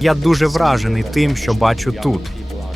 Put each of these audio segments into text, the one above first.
Я дуже вражений тим, що бачу тут.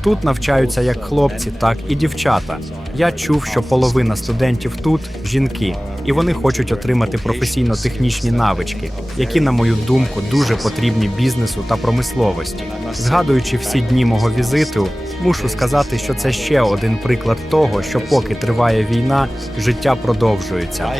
Тут навчаються як хлопці, так і дівчата. Я чув, що половина студентів тут жінки, і вони хочуть отримати професійно-технічні навички, які, на мою думку, дуже потрібні бізнесу та промисловості. Згадуючи всі дні мого візиту, мушу сказати, що це ще один приклад того, що поки триває війна, життя продовжується.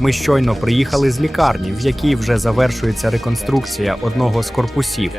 Ми щойно приїхали з лікарні, в якій вже завершується реконструкція одного з корпусів.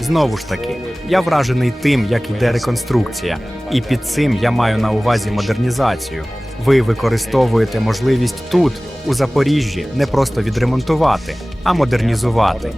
Знову ж таки, я вражений тим, як іде реконструкція, і під цим я маю на увазі модернізацію. Ви використовуєте можливість тут, у Запоріжжі, не просто відремонтувати, а модернізувати.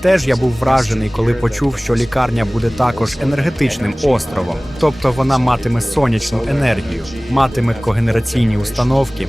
Теж я був вражений, коли почув, що лікарня буде також енергетичним островом, тобто вона матиме сонячну енергію, матиме когенераційні установки,